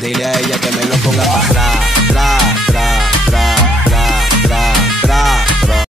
Dile a ella que me lo ponga